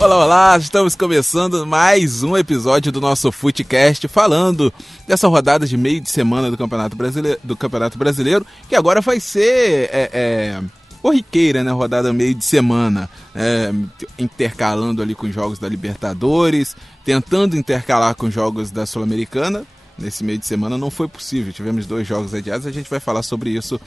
Olá, olá! Estamos começando mais um episódio do nosso Footcast falando dessa rodada de meio de semana do Campeonato Brasileiro, do Campeonato Brasileiro que agora vai ser é, é, corriqueira, né? Rodada meio de semana, é, intercalando ali com jogos da Libertadores, tentando intercalar com jogos da Sul-Americana nesse meio de semana não foi possível. Tivemos dois jogos adiados, a gente vai falar sobre isso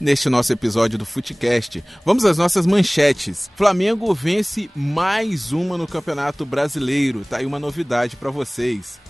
neste nosso episódio do Footcast. Vamos às nossas manchetes. Flamengo vence mais uma no Campeonato Brasileiro. Tá aí uma novidade para vocês.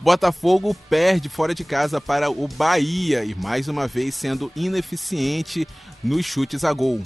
Botafogo perde fora de casa para o Bahia e mais uma vez sendo ineficiente nos chutes a gol.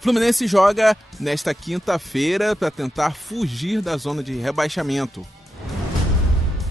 Fluminense joga nesta quinta-feira para tentar fugir da zona de rebaixamento.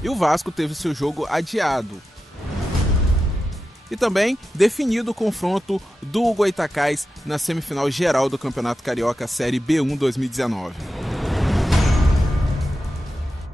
E o Vasco teve seu jogo adiado. E também definido o confronto do Goitacás na semifinal geral do Campeonato Carioca Série B1 2019.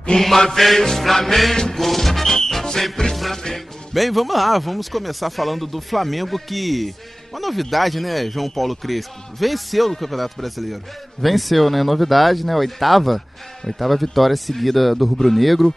Uma vez Flamengo, sempre Flamengo. Bem, vamos lá, vamos começar falando do Flamengo que uma novidade, né, João Paulo Crespo? Venceu no Campeonato Brasileiro. Venceu, né? Novidade, né? Oitava, oitava vitória seguida do Rubro Negro.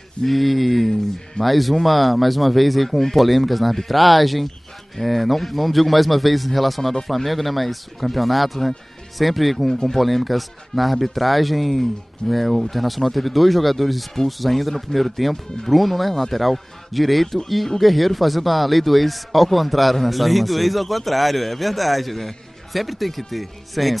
E mais uma, mais uma vez aí com polêmicas na arbitragem. É, não, não digo mais uma vez relacionado ao Flamengo, né? Mas o campeonato, né? Sempre com, com polêmicas na arbitragem. É, o Internacional teve dois jogadores expulsos ainda no primeiro tempo. O Bruno, né? Lateral direito. E o Guerreiro fazendo a lei do ex ao contrário nessa Lei do ex ao contrário, é verdade, né? Sempre tem que ter. Sempre, tem que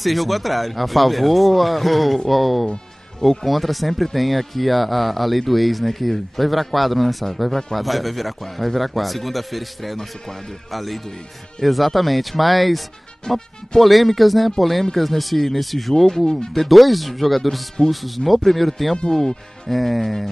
ser o contrário. A favor ou, ou ou contra, sempre tem aqui a, a, a, lei do ex, né? Que vai virar quadro, né, sabe? Vai virar quadro. Vai, vai virar quadro. Vai virar quadro. Segunda-feira estreia o nosso quadro, a lei do ex. Exatamente, mas uma, polêmicas, né? Polêmicas nesse, nesse jogo. Ter dois jogadores expulsos no primeiro tempo é,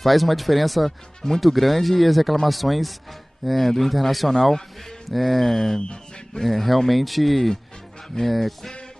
faz uma diferença muito grande e as reclamações é, do Internacional é, é realmente é,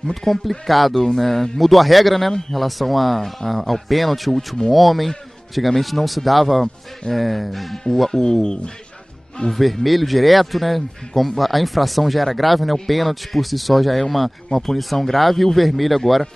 muito complicado, né? Mudou a regra, né? Em relação a, a, ao pênalti, o último homem. Antigamente não se dava é, o, o, o, vermelho direto, né? Como a infração já era grave, né? O pênalti por si só já é uma, uma punição grave e o vermelho agora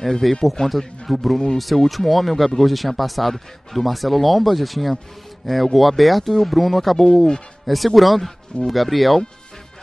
é, veio por conta do Bruno, o seu último homem. O Gabigol já tinha passado do Marcelo Lomba, já tinha é, o gol aberto e o Bruno acabou é, segurando o Gabriel,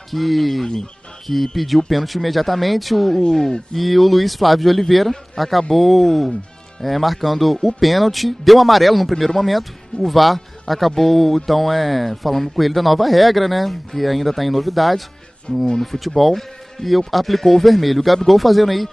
que que pediu o pênalti imediatamente o, o, e o Luiz Flávio de Oliveira acabou é, marcando o pênalti, deu amarelo no primeiro momento, o VAR acabou então é, falando com ele da nova regra, né, que ainda está em novidade no, no, futebol, e aplicou o vermelho. O Gabigol fazendo aí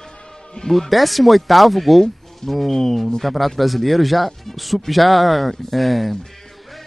o 18º gol no, no Campeonato Brasileiro, já, já, é,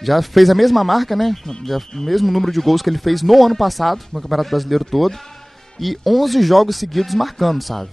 já fez a mesma marca, né, já, o mesmo número de gols que ele fez no ano passado, no Campeonato Brasileiro todo, e 11 jogos seguidos marcando, sabe?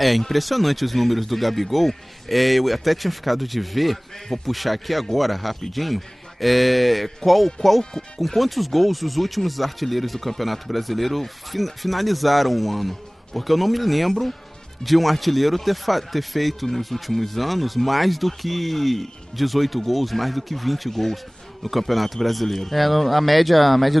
É impressionante os números do Gabigol. É, eu até tinha ficado de ver, vou puxar aqui agora rapidinho. É, qual, qual, com quantos gols os últimos artilheiros do Campeonato Brasileiro fin, finalizaram o ano? Porque eu não me lembro de um artilheiro ter, ter feito nos últimos anos mais do que 18 gols, mais do que 20 gols no Campeonato Brasileiro. É, a média, a média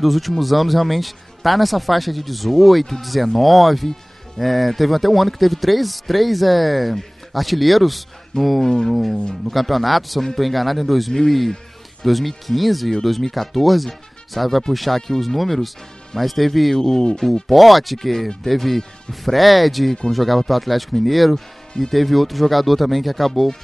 dos últimos anos realmente tá nessa faixa de 18, 19. É, teve até um ano que teve três, três é, artilheiros no, no, no, campeonato, se eu não estou enganado, em 2000 e, 2015 ou 2014. Sabe, vai puxar aqui os números. Mas teve o, o Pote, que teve o Fred, quando jogava pelo Atlético Mineiro, e teve outro jogador também que acabou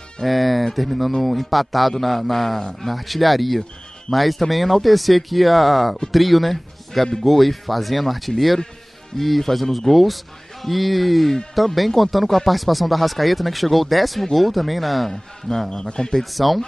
é, terminando empatado na, na, na, artilharia. Mas também enaltecer aqui a, o trio, né? Gabigol aí fazendo artilheiro e fazendo os gols. E também contando com a participação da Rascaeta, né, que chegou o décimo gol também na, na, na competição.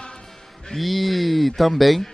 E também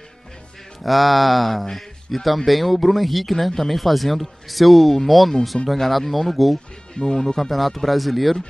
a, e também o Bruno Henrique, né, também fazendo seu nono, se não estou enganado, nono gol no, no Campeonato Brasileiro.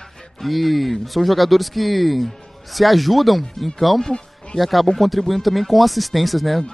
E são jogadores que se ajudam em campo e acabam contribuindo também com assistências, né?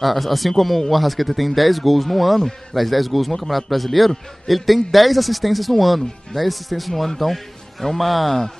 Assim como o Arrasqueta tem 10 gols no ano, aliás, 10 gols no Campeonato Brasileiro, ele tem 10 assistências no ano. 10 assistências no ano, então é uma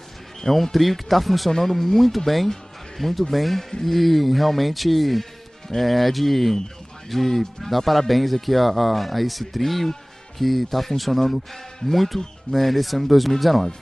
é um trio que está funcionando muito bem, muito bem e realmente é de, de dar parabéns aqui a, a, a esse trio que está funcionando muito né, nesse ano de 2019.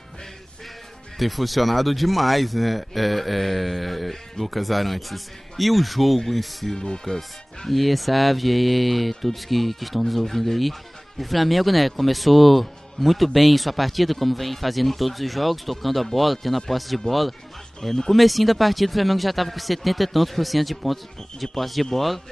Tem funcionado demais, né, é, é, Lucas Arantes. E o jogo em si, Lucas? E sabe, e todos que, que estão nos ouvindo aí. O Flamengo, né, começou muito bem em sua partida, como vem fazendo em todos os jogos, tocando a bola, tendo a posse de bola. É, no comecinho da partida, o Flamengo já estava com 70 e tantos por cento de, pontos, de posse de bola.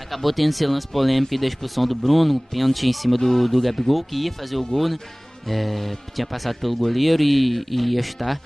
Acabou tendo esse lance polêmico da expulsão do Bruno, pênalti em cima do, do Gabigol, que ia fazer o gol, né? É, tinha passado pelo goleiro e, e ia chutar.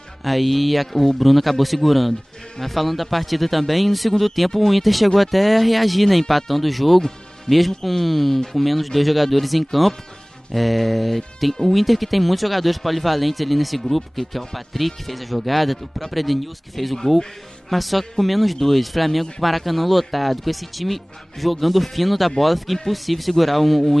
Aí a, o Bruno acabou segurando. Mas falando da partida também, no segundo tempo o Inter chegou até a reagir, né? Empatando o jogo, mesmo com, com menos dois jogadores em campo. É, tem, o Inter que tem muitos jogadores polivalentes ali nesse grupo, que, que é o Patrick que fez a jogada, o próprio Edenilson que fez o gol, mas só com menos dois. Flamengo com o Maracanã lotado, com esse time jogando fino da bola, fica impossível segurar um, um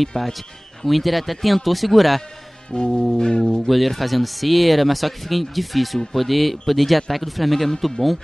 empate. O Inter até tentou segurar o goleiro fazendo cera, mas só que fica difícil. O poder, poder de ataque do Flamengo é muito bom.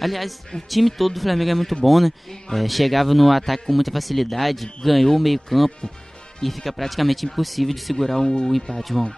Aliás, o time todo do Flamengo é muito bom, né? É, chegava no ataque com muita facilidade, ganhou o meio-campo e fica praticamente impossível de segurar o, empate, João.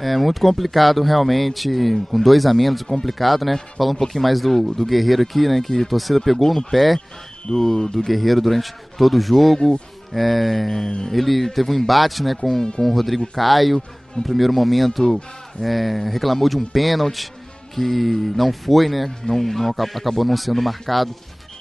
É muito complicado, realmente, com dois a menos, complicado, né? Falar um pouquinho mais do, do Guerreiro aqui, né? Que a torcida pegou no pé do, do Guerreiro durante todo o jogo. É, ele teve um embate né, com, com o Rodrigo Caio. No primeiro momento é, reclamou de um pênalti que não foi, né? Não, não acabou não sendo marcado.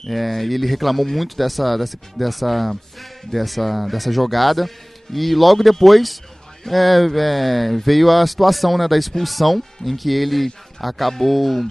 É, e ele reclamou muito dessa, dessa, dessa, dessa, dessa jogada. E logo depois é, é, veio a situação né, da expulsão, em que ele acabou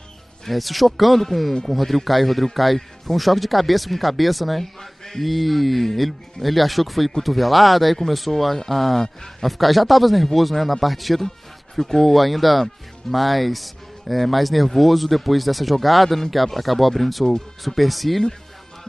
é, se chocando com, com o Rodrigo Caio. Rodrigo Caio foi um choque de cabeça com cabeça, né? E ele, ele achou que foi cotovelada, aí começou a, a, a ficar. Já estava nervoso né, na partida, ficou ainda mais, é, mais nervoso depois dessa jogada, né, que acabou abrindo seu supercílio.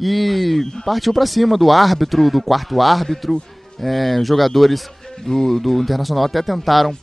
E partiu para cima do árbitro, do quarto árbitro. É, jogadores do, do Internacional até tentaram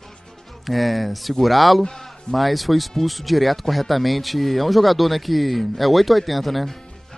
é, segurá-lo, mas foi expulso direto corretamente. É um jogador né, que é 880, né?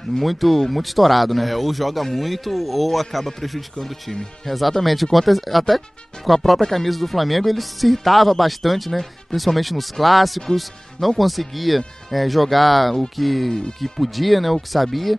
muito muito estourado, né? É, ou joga muito ou acaba prejudicando o time. Exatamente. Até com a própria camisa do Flamengo, ele se irritava bastante, né? Principalmente nos clássicos, não conseguia é, jogar o que, o que podia, né? O que sabia.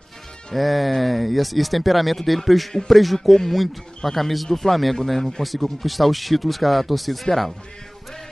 É, e esse temperamento dele o prejudicou muito com a camisa do Flamengo, né? Não conseguiu conquistar os títulos que a torcida esperava.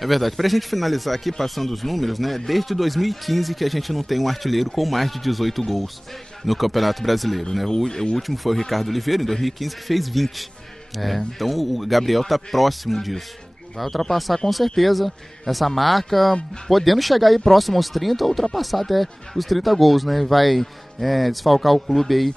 É verdade. Pra gente finalizar aqui, passando os números, né? Desde 2015 que a gente não tem um artilheiro com mais de 18 gols no Campeonato Brasileiro, né? O, o último foi o Ricardo Oliveira, em 2015, que fez 20. É. Né? Então o Gabriel tá próximo disso. Vai ultrapassar com certeza essa marca, podendo chegar aí próximo aos 30 ou ultrapassar até os 30 gols, né? Vai é, desfalcar o clube aí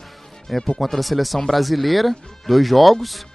é, por conta da seleção brasileira, dois jogos,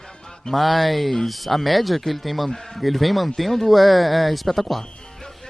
mas a média que ele, tem, ele vem mantendo é, é espetacular.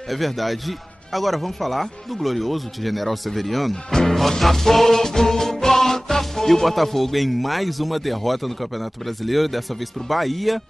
É verdade. Agora vamos falar do glorioso de General Severiano. Botafogo, Botafogo. E o Botafogo em mais uma derrota no Campeonato Brasileiro, dessa vez para o Bahia.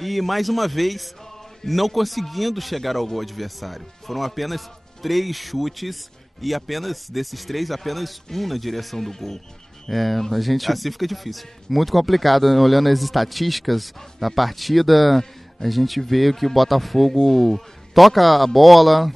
E mais uma vez não conseguindo chegar ao gol adversário. Foram apenas três chutes e apenas desses três, apenas um na direção do gol. É, a gente assim fica difícil. Muito complicado, né? olhando as estatísticas da partida, a gente vê que o Botafogo toca a bola,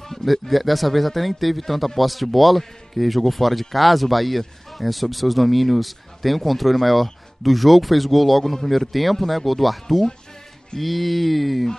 dessa vez até nem teve tanta posse de bola, que jogou fora de casa, o Bahia, é, sob seus domínios, tem um controle maior do jogo, fez gol logo no primeiro tempo, né, gol do Arthur, e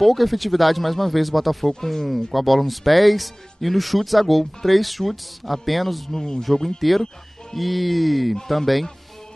pouca efetividade mais uma vez o Botafogo com, com a bola nos pés e nos chutes a gol, três chutes apenas no jogo inteiro, e também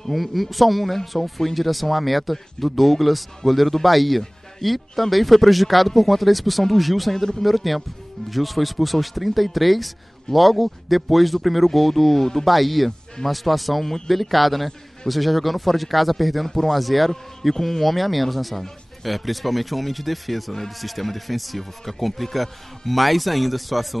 um, um, só um, né? Só um foi em direção à meta do Douglas, goleiro do Bahia. E também foi prejudicado por conta da expulsão do Gilson ainda no primeiro tempo. O Gilson foi expulso aos 33, logo depois do primeiro gol do, do Bahia. Uma situação muito delicada, né? Você já jogando fora de casa, perdendo por 1 a 0 e com um homem a menos, né, sabe? É, principalmente um homem de defesa, né, do sistema defensivo. Fica complica mais ainda a situação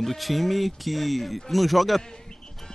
do time que não joga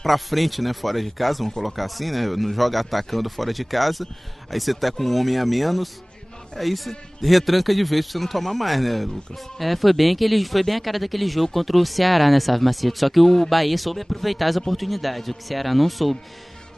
para frente, né, fora de casa, vamos colocar assim, né, não joga atacando fora de casa. Aí você tá com um homem a menos, aí você retranca de vez pra você não tomar mais, né, Lucas? É, foi bem, aquele, foi bem a cara daquele jogo contra o Ceará, né, Sávio Macedo? Só que o Bahia soube aproveitar as oportunidades, o que o Ceará não soube.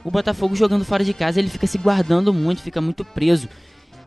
O Botafogo jogando fora de casa, ele fica se guardando muito, fica muito preso.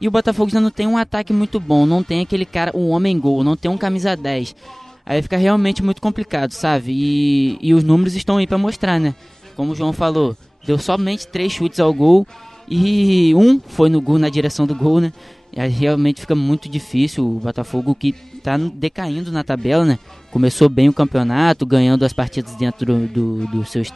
E o Botafogo já não tem um ataque muito bom, não tem aquele cara, um homem gol, não tem um camisa 10. Aí fica realmente muito complicado, sabe? E, e os números estão aí para mostrar, né? Como o João falou, deu somente três chutes ao gol e um foi no gol, na direção do gol, né? E aí realmente fica muito difícil. O Botafogo que está decaindo na tabela, né? Começou bem o campeonato, ganhando as partidas dentro do, do, seus,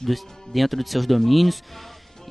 do, dentro dos seus domínios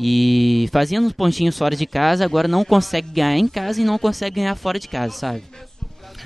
e fazendo uns pontinhos fora de casa, agora não consegue ganhar em casa e não consegue ganhar fora de casa, sabe?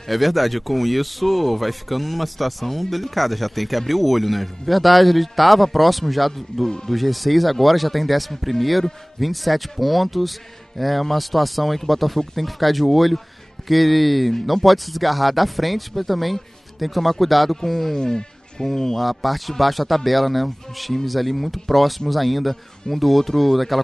É verdade, com isso vai ficando numa situação delicada, já tem que abrir o olho, né, João? Verdade, ele estava próximo já do, do, do, G6, agora já está em 11, 27 pontos. É uma situação aí que o Botafogo tem que ficar de olho, porque ele não pode se desgarrar da frente, mas também tem que tomar cuidado com com a parte de baixo da tabela, né? Os times ali muito próximos ainda um do outro, daquela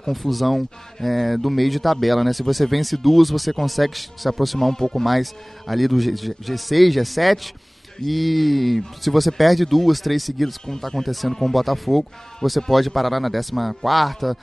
confusão é, do meio de tabela, né? Se você vence duas, você consegue se aproximar um pouco mais ali do G, G6, G7. E se você perde duas, três seguidas, como está acontecendo com o Botafogo, você pode parar na 14,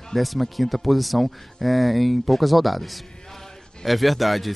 15 posição é, em poucas rodadas. É verdade.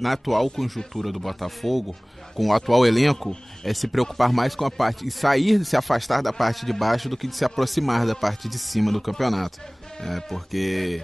Na atual conjuntura do Botafogo, com o atual elenco, é se preocupar mais com a parte e sair, se afastar da parte de baixo do que de se aproximar da parte de cima do campeonato, é, porque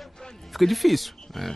fica difícil. É.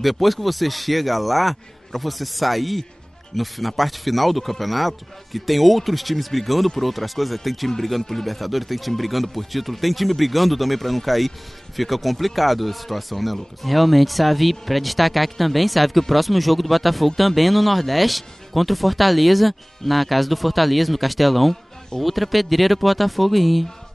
Depois que você chega lá, para você sair no, na parte final do campeonato, que tem outros times brigando por outras coisas, tem time brigando por Libertadores, tem time brigando por título, tem time brigando também para não cair, fica complicado a situação, né, Lucas? Realmente, sabe, para destacar aqui também, sabe que o próximo jogo do Botafogo também é no Nordeste, contra o Fortaleza, na casa do Fortaleza, no Castelão. Outra pedreira pro Botafogo aí.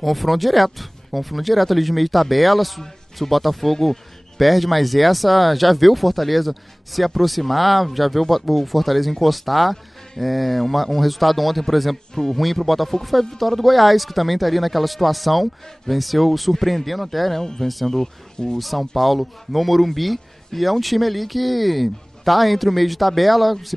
Confronto direto. Confronto direto ali de meio de tabela. Se, se o Botafogo perde mais essa, já vê o Fortaleza se aproximar, já vê o, Fortaleza encostar. É, uma, um resultado ontem, por exemplo, ruim para o Botafogo foi a vitória do Goiás, que também estaria naquela situação. Venceu, surpreendendo até, né? Vencendo o São Paulo no Morumbi. E é um time ali que tá entre o meio de tabela, se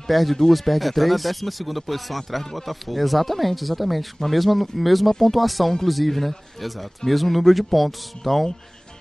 perde duas, perde é, três. Tá na 12 segunda posição atrás do Botafogo. Exatamente, exatamente. Com a mesma, mesma pontuação, inclusive, né? Exato. Mesmo número de pontos. Então,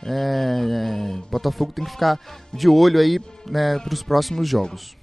é, é, Botafogo tem que ficar de olho aí né, para os próximos jogos.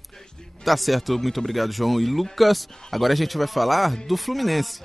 Tá certo, muito obrigado, João e Lucas. Agora a gente vai falar do Fluminense.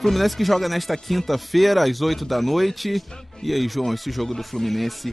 Fluminense que joga nesta quinta-feira, às 8 da noite. E aí, João, esse jogo do Fluminense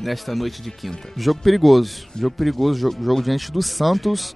nesta noite de quinta? Jogo perigoso. Jogo perigoso, jogo, jogo diante do Santos.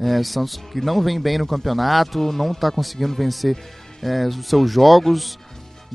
É, Santos que não vem bem no campeonato, não está conseguindo vencer é, os seus jogos.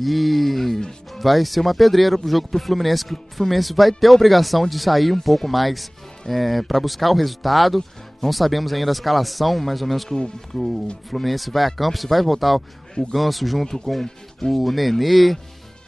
E vai ser uma pedreira pro jogo pro Fluminense, que o Fluminense vai ter a obrigação de sair um pouco mais é, para buscar o resultado. Não sabemos ainda a escalação, mais ou menos, que o, que o Fluminense vai a campo, se vai voltar o Ganso junto com o Nenê.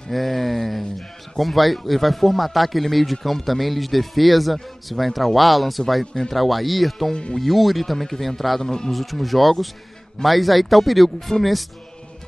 É, como vai, ele vai formatar aquele meio de campo também de defesa, se vai entrar o Alan, se vai entrar o Ayrton, o Yuri também que vem entrado no, nos últimos jogos. Mas aí que tá o perigo. O Fluminense,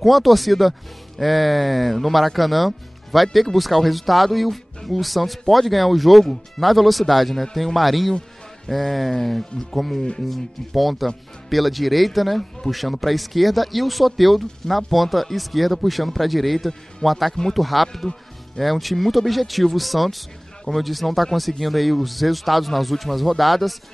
com a torcida é, no Maracanã, vai ter que buscar o resultado e o, o, Santos pode ganhar o jogo na velocidade, né? Tem o Marinho é, como um, um, ponta pela direita, né? Puxando para a esquerda e o Soteudo na ponta esquerda puxando para a direita. Um ataque muito rápido. É um time muito objetivo, o Santos. Como eu disse, não está conseguindo aí os resultados nas últimas rodadas,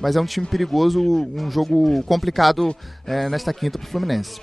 mas é um time perigoso, um jogo complicado é, nesta quinta para o Fluminense.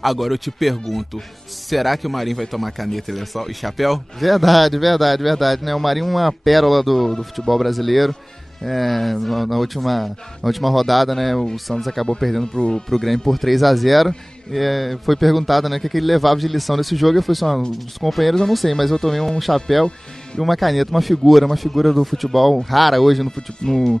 Agora eu te pergunto, será que o Marinho vai tomar caneta e chapéu? Verdade, verdade, verdade. Né? O Marinho é uma pérola do, do futebol brasileiro. É, na, na, última, na última rodada, né, o Santos acabou perdendo pro, pro Grêmio por 3 a 0 é, Foi perguntado né, o que, que ele levava de lição desse jogo. Eu falei assim: os companheiros eu não sei, mas eu tomei um chapéu e uma caneta, uma figura, uma figura do futebol rara hoje no, no,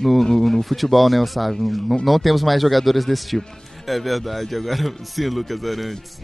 no, no, no futebol, né, sabe? Não, não temos mais jogadores desse tipo. É verdade, agora sim, Lucas Arantes.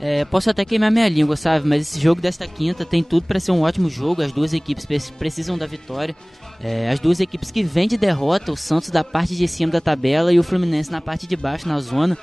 É, posso até queimar minha língua, sabe? Mas esse jogo desta quinta tem tudo para ser um ótimo jogo. As duas equipes precisam da vitória. É, as duas equipes que vêm de derrota, o Santos da parte de cima da tabela e o Fluminense na parte de baixo, na zona.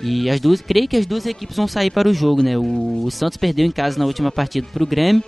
E as duas, creio que as duas equipes vão sair para o jogo, né? O, o Santos perdeu em casa na última partida para o Grêmio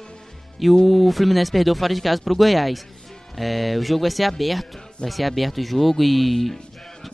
e o Fluminense perdeu fora de casa para o Goiás. É, o jogo vai ser aberto, vai ser aberto o jogo e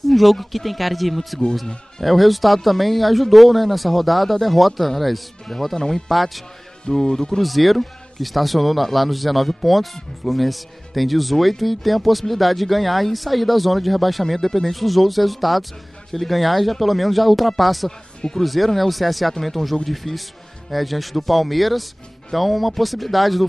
um jogo que tem cara de muitos gols, né? É, o resultado também ajudou, né, nessa rodada, a derrota, aliás, derrota não, um empate do, do Cruzeiro, que estacionou na, lá nos 19 pontos. O Fluminense tem 18 e tem a possibilidade de ganhar e sair da zona de rebaixamento, dependente dos outros resultados. Se ele ganhar, já pelo menos já ultrapassa o Cruzeiro, né? O CSA também tem um jogo difícil é, diante do Palmeiras. Então, uma possibilidade do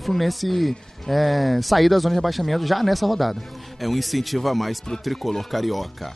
Fluminense é, sair da zona de rebaixamento já nessa rodada. É um incentivo a mais para o tricolor carioca.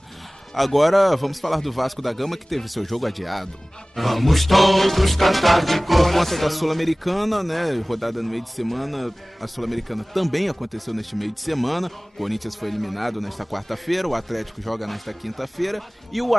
Agora vamos falar do Vasco da Gama que teve seu jogo adiado. Vamos todos cantar de Por conta coração. da Sul-Americana, né? Rodada no meio de semana. A Sul-Americana também aconteceu neste meio de semana. O Corinthians foi eliminado nesta quarta-feira. O Atlético joga nesta quinta-feira. E o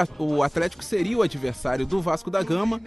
Atlético seria o adversário do Vasco da Gama.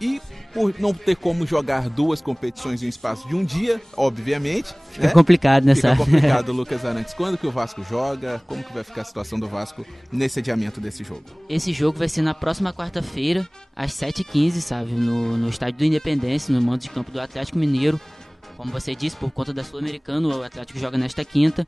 E por não ter como jogar duas competições em um espaço de um dia, obviamente. Fica né? complicado nessa. Fica complicado, Lucas Arantes. Quando que o Vasco joga? Como que vai ficar a situação do Vasco nesse adiamento desse jogo? Esse jogo vai ser na próxima quarta-feira, às 7h15, sabe? No, no estádio do Independência, no mando de campo do Atlético Mineiro. Como você disse, por conta da Sul-Americana, o Atlético joga nesta quinta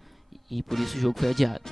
e por isso o jogo foi adiado.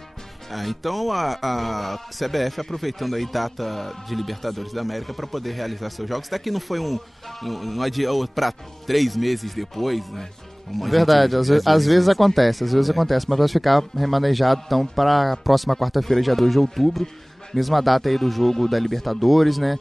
Ah, então a, a CBF aproveitando aí data de Libertadores da América para poder realizar seus jogos. Até que não foi um. um, um adiou para três meses depois, né? Como a Verdade, gente- às, vezes, às vezes acontece, às vezes acontece, mas vai ficar remanejado então para a próxima quarta-feira, dia 2 de outubro, mesma data aí do jogo da Libertadores, né?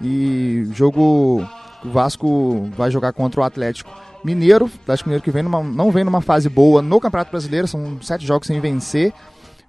E jogo o Vasco vai jogar contra o Atlético Mineiro, o Atlético Mineiro que vem numa, não vem numa fase boa no Campeonato Brasileiro, são sete jogos sem vencer,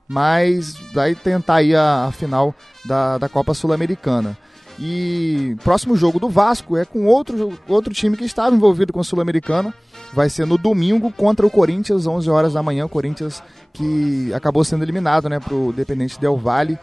mas vai tentar aí a, a final da, da Copa Sul-Americana. E próximo jogo do Vasco é com outro, outro time que estava envolvido com a Sul-Americana. Vai ser no domingo contra o Corinthians, 11 horas da manhã. O Corinthians que acabou sendo eliminado né, para o Dependente Del Valle.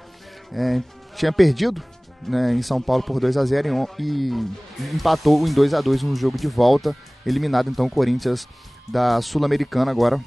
É, tinha perdido né, em São Paulo por 2 a 0 e e empatou em 2 a 2 no jogo de volta. Eliminado então o Corinthians da Sul-Americana agora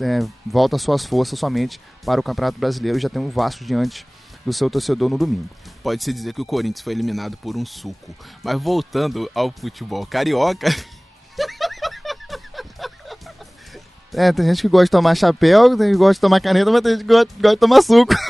é, volta suas forças somente para o Campeonato Brasileiro. Já tem um Vasco diante do seu torcedor no domingo. Pode-se dizer que o Corinthians foi eliminado por um suco. Mas voltando ao futebol carioca, É, tem gente que gosta de tomar chapéu, tem gente que gosta de tomar caneta, mas tem gente que gosta, gosta de tomar suco.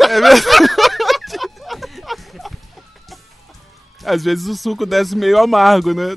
às vezes o suco desce meio amargo, né?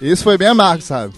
Isso foi bem amargo, sabe?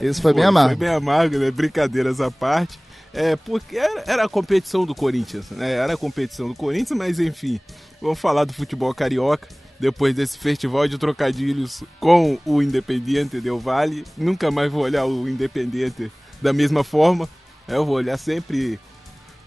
Isso foi, bem amargo. Foi bem amargo, né? Brincadeiras à parte. É, porque era, era a competição do Corinthians, né? Era a competição do Corinthians, mas enfim, vamos falar do futebol carioca. Depois desse festival de trocadilhos com o Independiente Del Vale, nunca mais vou olhar o Independiente da mesma forma. Eu vou olhar sempre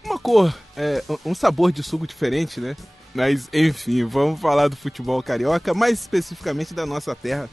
uma cor, é, um sabor de suco diferente, né? Mas enfim, vamos falar do futebol carioca, mais especificamente da nossa terra,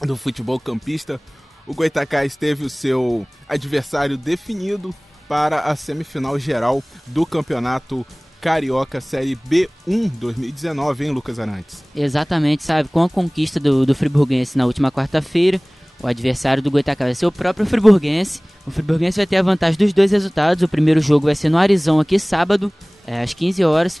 do futebol campista. O Goitacás teve o seu adversário definido para a semifinal geral do Campeonato Carioca Série B1 2019, hein, Lucas Arantes? Exatamente, sabe? Com a conquista do, do Friburguense na última quarta-feira, o adversário do Goitacás vai ser o próprio Friburguense. O Friburguense vai ter a vantagem dos dois resultados. O primeiro jogo vai ser no Arizão aqui sábado, é, às 15 horas.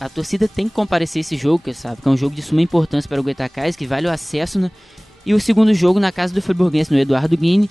A torcida tem que comparecer esse jogo, que sabe que é um jogo de suma importância para o Goitacás, que vale o acesso, né? E o segundo jogo na casa do Friburguense, no Eduardo Guini,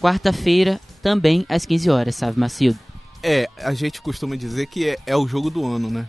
quarta-feira, também às 15 horas, sabe, Macedo? É, a gente costuma dizer que é, é o jogo do ano, né?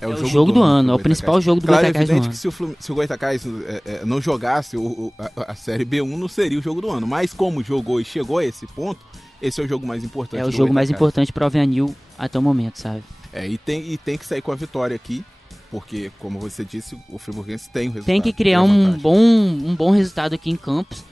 É o jogo do ano, é o principal jogo do claro, Goitacás é evidente que se o, Flumin- se o Goitacás é, é, não jogasse o, o- a, a Série B1, não seria o jogo do ano. Mas como jogou e chegou a esse ponto, esse é o jogo mais importante É o do jogo mais Goitacás. importante para o Alveanil até o momento, sabe? É, e tem, e tem que sair com a vitória aqui, porque, como você disse, o Friburguense tem o resultado. Tem que criar um bom, um bom resultado aqui em Campos.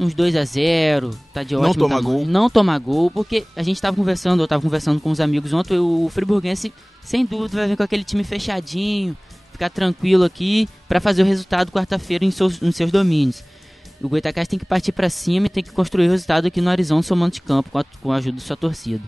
Uns 2 a 0 tá de Não ótimo tomar tamanho. gol. Não tomar gol, porque a gente tava conversando, eu tava conversando com os amigos ontem, o Friburguense, sem dúvida, vai vir com aquele time fechadinho, ficar tranquilo aqui pra fazer o resultado quarta-feira em seus, em seus domínios. O Goitacás tem que partir pra cima e tem que construir o resultado aqui no Arizona, somando de campo, com a, com a ajuda da sua torcida.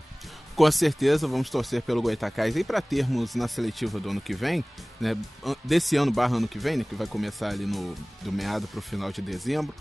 Com certeza vamos torcer pelo Goitacás e para termos na seletiva do ano que vem, né, desse ano barra ano que vem, né, que vai começar ali no do meado para o final de dezembro,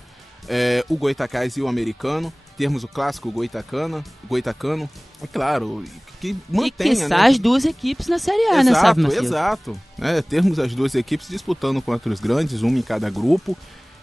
é, o Goitacás e o americano, termos o clássico Goitacana, Goitacano, é claro, que mantenha, e quiçá né, as duas equipes na Série A, né, sabe, Exato, Marcelo? exato. né, termos as duas equipes disputando contra os grandes, uma em cada grupo,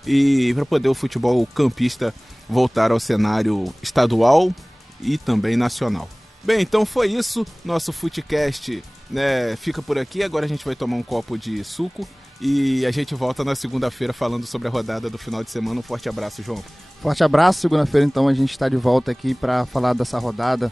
e para poder o futebol campista voltar ao cenário estadual e também nacional. Bem, então foi isso. Nosso Footcast né, fica por aqui. Agora a gente vai tomar um copo de suco E a gente volta na segunda-feira falando sobre a rodada do final de semana. Um forte abraço, João. Forte abraço. Segunda-feira, então, a gente está de volta aqui para falar dessa rodada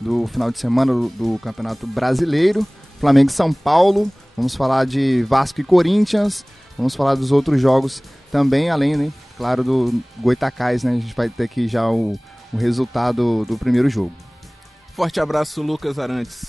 do final de semana do, do Campeonato Brasileiro. Flamengo e São Paulo. Vamos falar de Vasco e Corinthians. Vamos falar dos outros jogos também, além, né, claro, do Goitacás, né? A gente vai ter aqui já o, o resultado do primeiro jogo. Forte abraço, Lucas Arantes.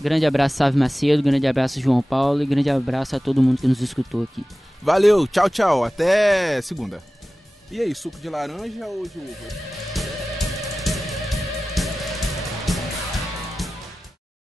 Grande abraço, Sávio Macedo. Grande abraço, João Paulo. E grande abraço a todo mundo que nos escutou aqui. Valeu, tchau, tchau. Até segunda. E aí, suco de laranja ou de uva?